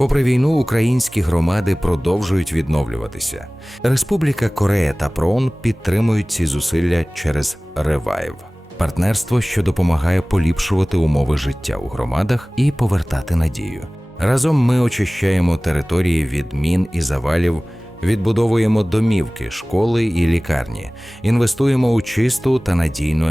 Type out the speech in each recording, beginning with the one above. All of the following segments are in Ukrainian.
Попри війну, українські громади продовжують відновлюватися. Республіка Корея та ПРООН підтримують ці зусилля через Ревайв партнерство, що допомагає поліпшувати умови життя у громадах і повертати надію. Разом ми очищаємо території від мін і завалів, відбудовуємо домівки, школи і лікарні, інвестуємо у чисту та надійну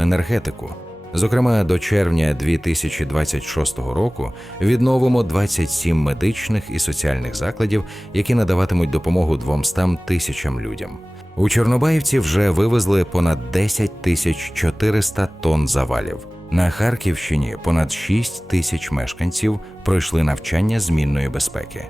енергетику. Зокрема, до червня 2026 року відновимо 27 медичних і соціальних закладів, які надаватимуть допомогу 200 тисячам людям. У Чорнобаївці вже вивезли понад 10 тисяч 400 тонн завалів. На Харківщині понад 6 тисяч мешканців пройшли навчання змінної безпеки.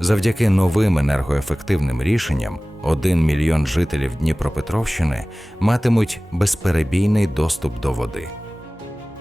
Завдяки новим енергоефективним рішенням 1 мільйон жителів Дніпропетровщини матимуть безперебійний доступ до води.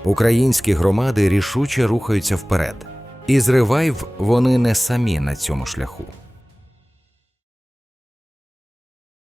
Українські громади рішуче рухаються вперед. І зривай вони не самі на цьому шляху.